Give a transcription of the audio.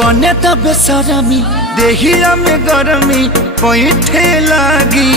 बने तब सरमी देहिया में गर्मी पैठे लागी